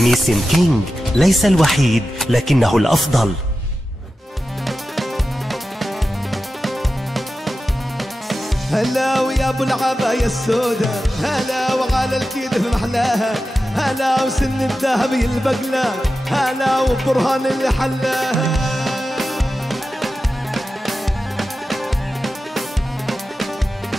نيسين كينج ليس الوحيد لكنه الأفضل. هلا ويا أبو العباية السوداء هلا وعلى الكيد محلاها هلا وسن الذهبي البقلة هلا وبرهان اللي حلاها.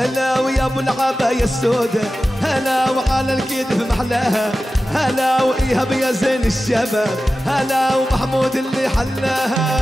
هلا ويا ابو العباية السوداء هلا وعلى الكيد محلاها هلا وايهاب يا زين الشباب. هلا ومحمود اللي حلاها.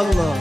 الله.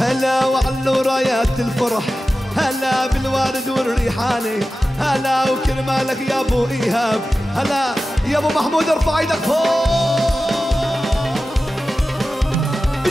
هلا وعلو رايات الفرح. هلا بالوارد والريحاني. هلا وكرمالك يا ابو ايهاب. هلا يا ابو محمود ارفع إيدك. فوق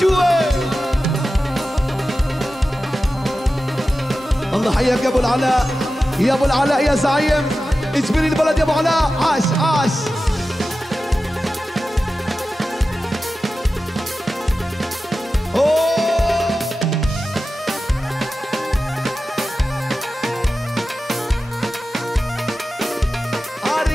جوا الله حياك يا ابو العلاء. يا ابو العلاء يا زعيم. اجبري البلد يا ابو علاء. عاش عاش.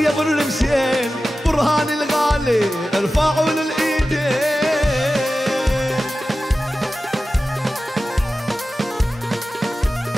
يا ابو المشين برهان الغالي ارفعوا للايدين.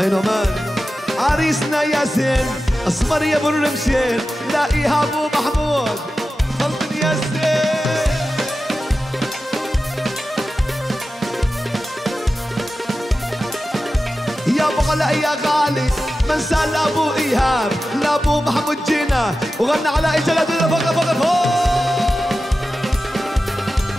اي نومان عريسنا يا زين اسمر يا ابو المشين لا ايهاب ومحمود خلط يا زين. يا علاء يا غالي من سال أبو إيهاب محمود جينا وغنى على اجلة فوق فوق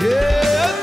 جيد.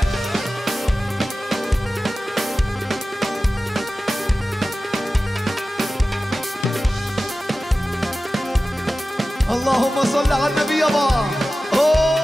اللهم صل على النبي يابا أوه.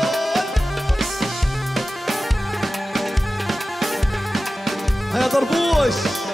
يا طربوش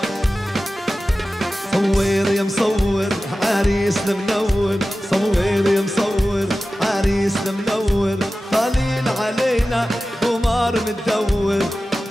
صور يا مصور عريسنا منور. صور يا مصور عريسنا منور. طالين علينا قمر متدور.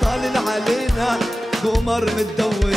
طالين علينا قمر متدور.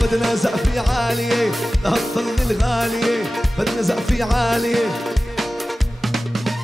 بدنا زقفي عالية لهالطل الغالية بدنا زقفي عالية.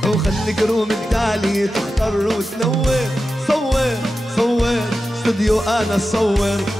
وخليك روم التالية تختار وتنور. صور صور استوديو أنا صور.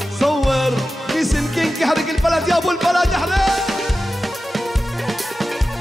يحرق البلد يا أبو البلد يحرق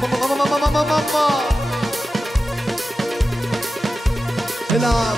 ماما ماما ماما ماما ماما العب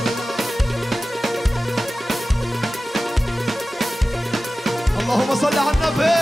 اللهم صل على النبي.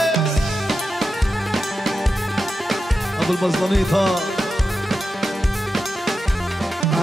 أبو البزلميط. ها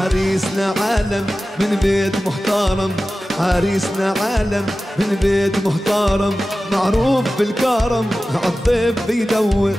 عريسنا عالم من بيت محترم. عريسنا عالم من بيت محترم. معروف بالكرم عالضيف بيدور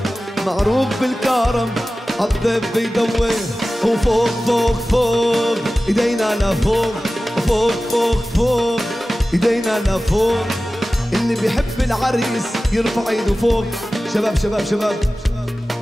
معروف بالكرم عالضيف بيدور وفوق فوق فوق ايدينا لفوق. فوق فوق فوق ايدينا لفوق. اللي بيحب العريس يرفع ايده فوق. شباب شباب شباب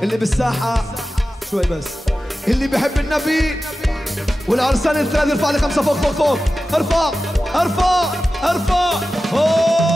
اللي بالساحة شوي بس. اللي بيحب النبي والعرسان الثلاث يرفع لي خمسة فوق فوق فوق. ارفع ارفع ارفع. أوه.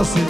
راسي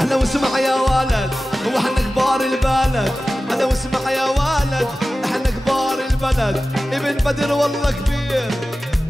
أنا واسمع يا ولد هو إحنا كبار البلد. أنا واسمع يا ولد إحنا كبار البلد. ابن بدر والله كبير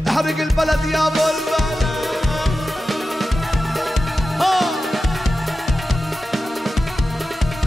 احرق البلد يا ابو البلد.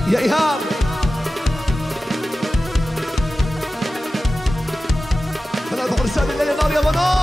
يا إيهاب. ثلاث عرسان الليل نار يا بنات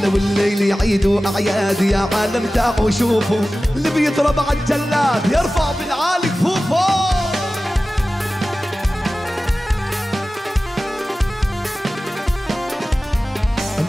أنا والليل يعيدوا اعياد يا عالم تعوا شوفوا اللي بيضرب على الجلاد يرفع بالعالي كفوفه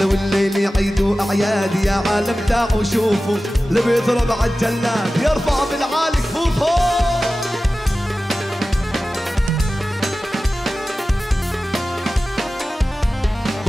لو الليل يعيدوا اعياد يا عالم تعوا شوفوا اللي بيضرب عالجلاد يرفع بالعالي كفوفه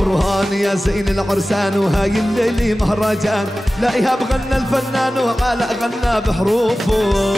برهان يا زين العرسان وهاي الليلة مهرجان. لا إيهاب غنى الفنان وعلاء غنى بحروفه.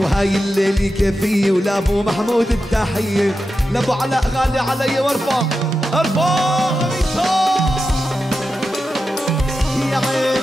وهاي الليلة كيفية ولابو محمود التحية لابو علاء غالي علي وأرفع أرفع يا عيني.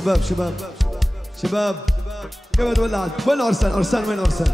شباب شباب شباب. كيف ولعت وين عرسان عرسان وين عرسان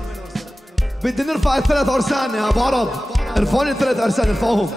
بدي نرفع الثلاث عرسان يا أبو عرب. ارفعوا لي الثلاث عرسان ارفعوهم.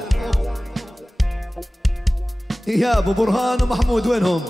ايهاب وبرهان ومحمود وينهم؟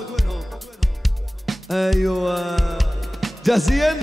أيوه. جاهزين؟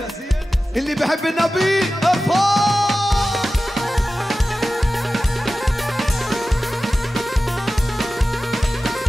اللي بحب النبي ارفع!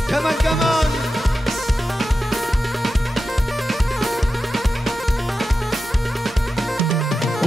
كمان كمان.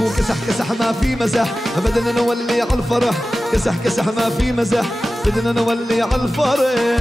هو كسح ما في مزح. بدنا نولي على الفرح. كسح كسح ما في مزح. بدنا نولي على الفرح.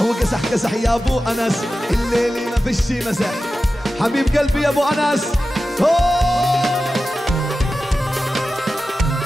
هو كسح كسح يا أبو أنس. الليلة ما فيش مزح. حبيب قلبي يا أبو أنس.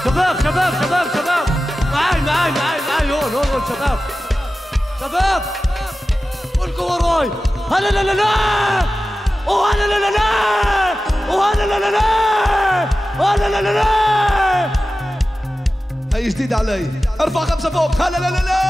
شباب شباب شباب شباب. معاي معاي معاي معاي هون هون شباب. شباب! وراي. هلا لا لا لا وهلا لا لا لا وهلا لا لا لا وهلا لا لا لا هي جديد علي ارفع خمسة فوق هلا لا لا لا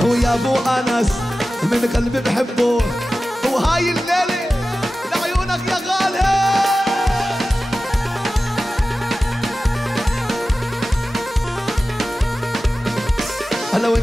هو يا أبو أنس من قلبي بحبه وهاي الليلة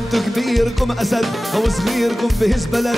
هلا وانتو كبيركم أسد أو صغيركم بهز بلد.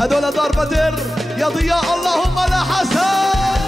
هدول دار بدر يا ضياء اللهم لا حسد.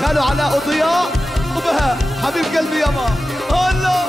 كانوا علاء وضياء وبها حبيب قلبي يما هلا.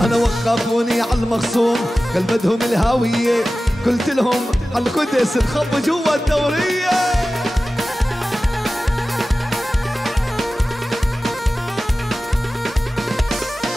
أنا وقفوني على المخصوم قال بدهم الهاوية. قلت لهم على القدس نخبوا جوا الدورية.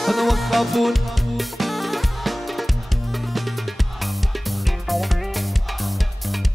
أنا وقفون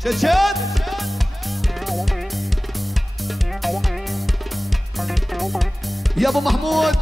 شد يا أبو محمود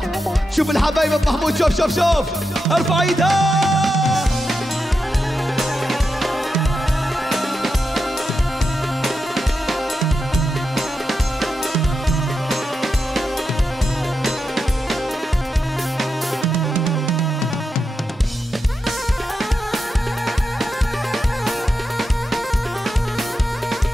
شوف الحبايب أبو محمود شوف شوف شوف. ارفع ايدها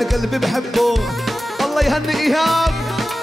من قلبي بحبه الله يهني إيهاب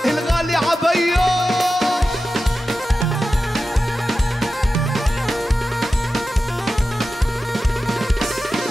الغالي عبيو.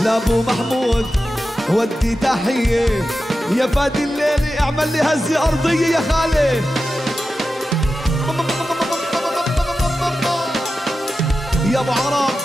لابو محمود ودي تحية. يا فادي الليل اعمل لي هزة أرضية يا خالي. يا أبو عرب.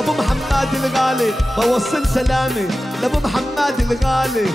لابو محمد الغالي بوصل سلامي. لأبو محمد الغالي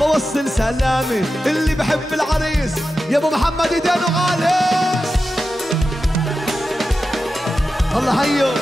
بوصل سلامي. اللي بحب العريس يا أبو محمد ايدينه غالي الله هيو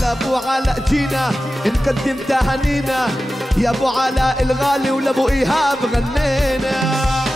لابو علاء جينا نقدم تهانينا يا أبو علاء الغالي ولأبو إيهاب غنينا.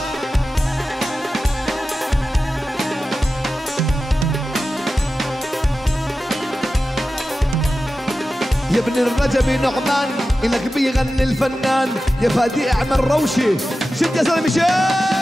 ابن الرجبي نعمان إلك بيغني الفنان. يا فادي اعمل روشي. شد يا زلمة شد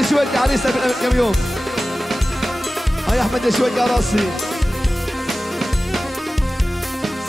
الشويقي عريسه قبل كم يوم؟ هاي أحمد الشويقي على راسي.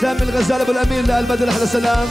سامي الغزال أبو الأمين للبدر أحلى سلام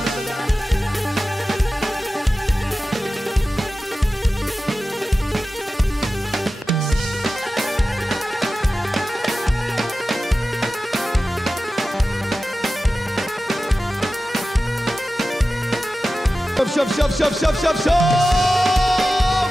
شوف شوف شوف شوف شوف شوف.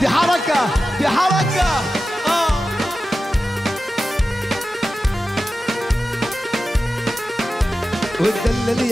دي حركة دي حركة. آه.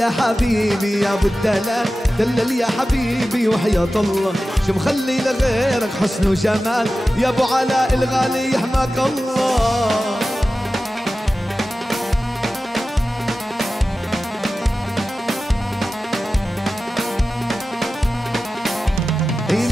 يا حبيبي يا أبو الدلال دلل يا حبيبي وحياة الله. شو مخلي لغيرك حسن وجمال؟ يا أبو علاء الغالي يحماك الله.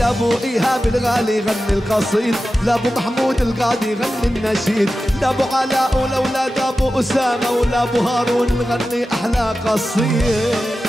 لابو إيهاب الغالي يغني القصيد لابو محمود القاضي يغني النشيد لابو علاء والاولاد ابو أسامة ولابو هارون يغني أحلى قصيد.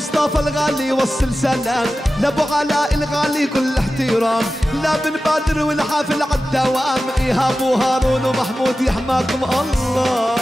مصطفى الغالي يوصل سلام. لابو علاء الغالي كل احترام. لا بن بدر والحافل عالدوام إيهاب وهارون ومحمود يحماكم الله.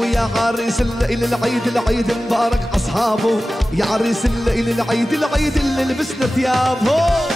ويا عريس الليل العيد العيد مبارك أصحابه. يا عريس الليل العيد العيد اللي لبسنا ثيابه.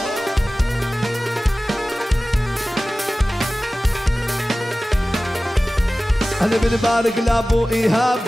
أنا بنبارك لابو إيهاب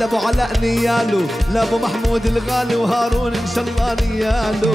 لابو علاء نيالو لابو محمود الغالي وهارون إن شاء الله نيالو.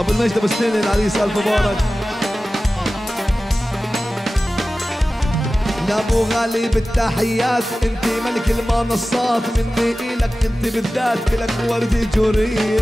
أبو المجد أبو سنين العريس ألف مبارك. لابو غالي بالتحيات أنت ملك المنصات مني إلك أنت بالذات لك وردي جورية.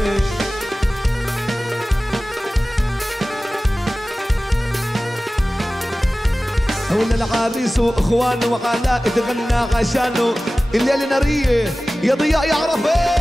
ولا العريس واخوانه وعلاء تغنى عشانه الليلة نارية يا ضياء يعرف إيه.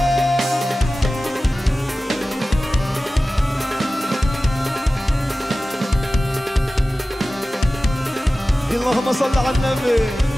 اللهم صل على النبي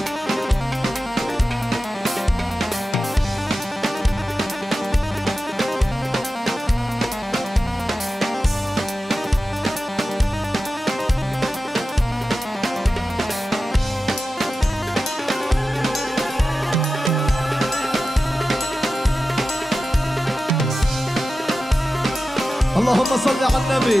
اللهم صل على النبي.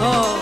آه.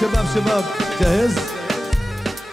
شباب شباب جاهز؟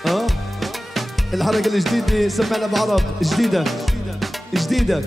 آه. الحركة الجديدة سمعنا بعرب. جديدة. جديدة.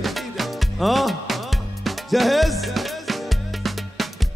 آه. جاهز؟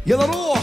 يلا روح.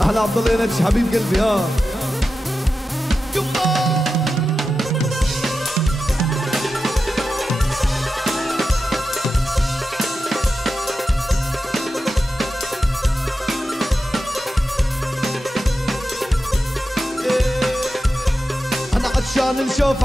أهلا عبد الله ينتش حبيب قلبي. ها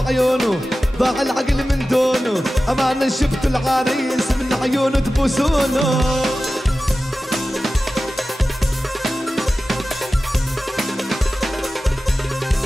عيونه ضاع العقل من دونه. امانه شفت العريس من عيونه تبوسونه.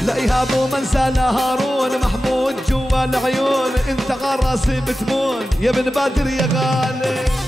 لا إيهاب ومنسى هارون محمود جوا العيون إنت غراسي بتمون. يا ابن بدر يا غالي.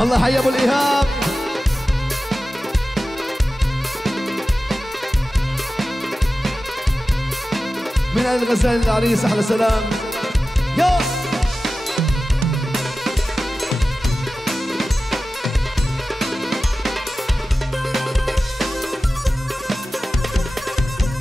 الله يحيي أبو الإيهاب. من آل الغزال العريس أحلى سلام يا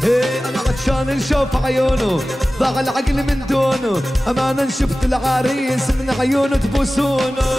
هي أنا عطشان نشوف عيونه. ضاع العقل من دونه. امانا شفت العريس من عيونه تبوسونه.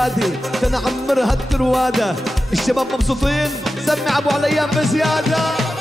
فادي تنعمر هالترواده الشباب مبسوطين. سمع أبو عليان بزيادة.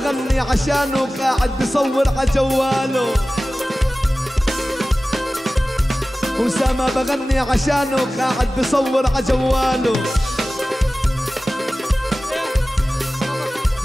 أسامة غني عشانه قاعد بصور عجواله أسامة بغني عشانه قاعد بصور عجواله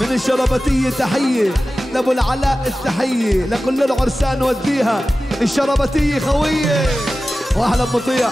من الشربتية تحية لأبو العلاء التحية. لكل العرسان وديها الشربتية خوية. وأحلى بمطيع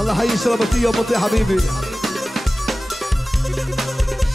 الله حي الشربتية ومطيع حبيبي.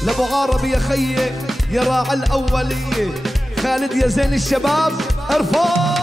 لأبو عربي يا خيي. يا راعي الاوليه خالد يا زين الشباب ارفع!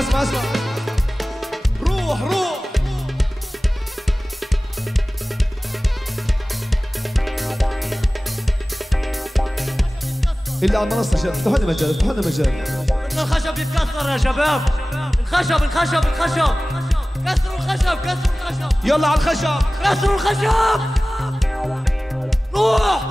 اسمع اسمع. روح روح. اللي على المنصة شباب افتحوا لنا مجال افتحوا لنا مجال. الخشب يتكسر يا شباب. الخشب الخشب الخشب. كسروا الخشب كسروا الخشب. يلا على الخشب. كسروا الخشب. روح.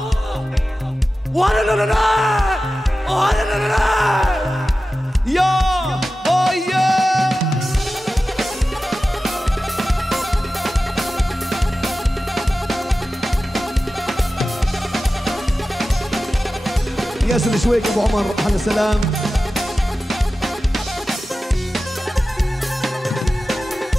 ولا لا لا لا. ولا لا لا لا. يا ياسر شويك أبو عمر أهلا سلام.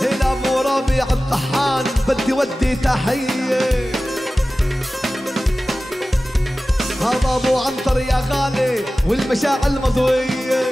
هلا أبو ربيع الطحان بدي ودي تحية. هذا أبو عنتر يا غالي والمشاعل مضويه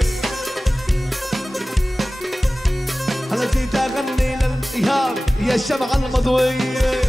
للايهاب يا الشمعة المضوية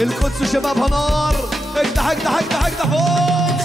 القدس وشبابها نار اقدح اقدح اقدح اقدح فوق.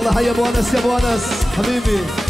الله حي أبو أنس يا أبو أنس. حبيبي.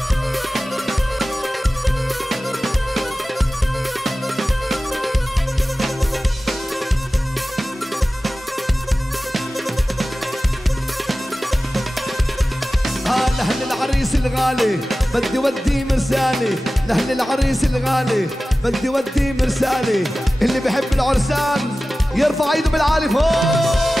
ها لأهل العريس الغالي بدي ودي مرسالي لأهل العريس الغالي بدي ودي مرسالي. اللي بحب العرسان يرفع ايده بالعالي فوق.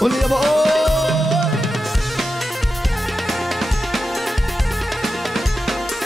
قول يا بقول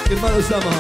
كرمال أسامة.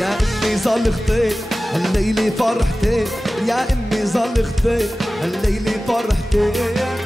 يا امي زلختي الليلة فرحتي يا أمي زلختي الليلة فرحتي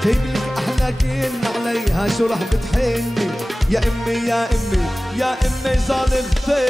جايب لك أحلى كلمة علي ها شو رح بتحني يا أمي يا أمي يا أمي ظالمتي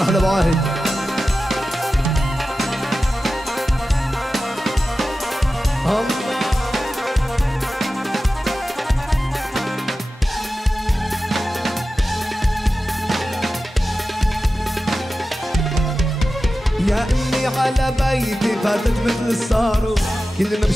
أحلى بعاهد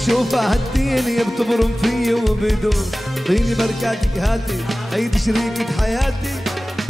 بشوفها هديني بتبرم فيي وبدون طيني بركاتك هاتي هيدي شريكة حياتي.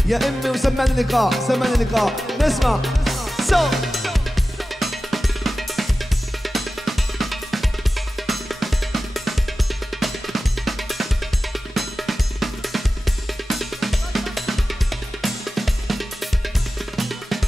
يا أمي وسمعني لقاء سمعني لقاء نسمع. سو.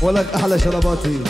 ولك أحلى شرباتي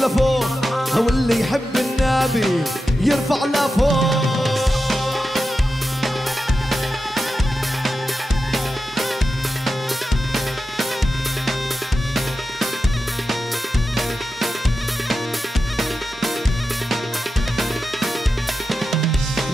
لفوق هو اللي يحب النبي يرفع لفوق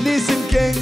نيسم كينج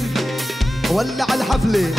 ولع الحفلة.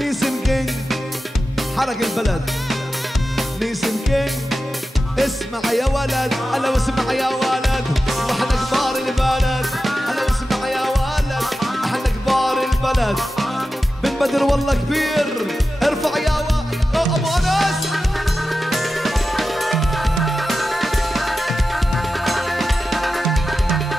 نيسم كينج حرق البلد. نيسم كينج اسمع يا ولد أنا واسمع يا ولد. وإحنا كبار البلد. أنا واسمع يا ولد إحنا كبار البلد. بن بدر والله كبير.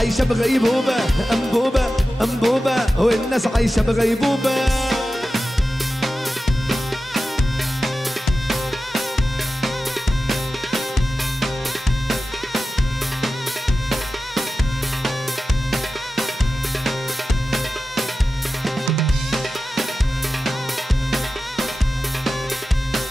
عايشة بغيبوبة انبوبة انبوبة والناس عايشة بغيبوبة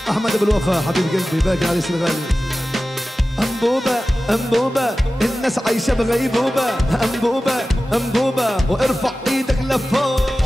أحمد أبو الوفا حبيب قلبي باقي علي الغالي انبوبة انبوبة الناس عايشة بغيبوبة انبوبة انبوبة وارفع إيدك لفوق.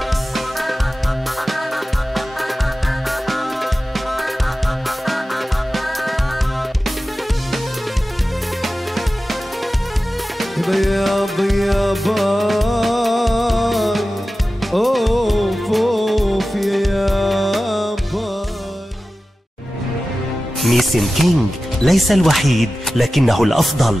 ليس الوحيد لكنه الأفضل.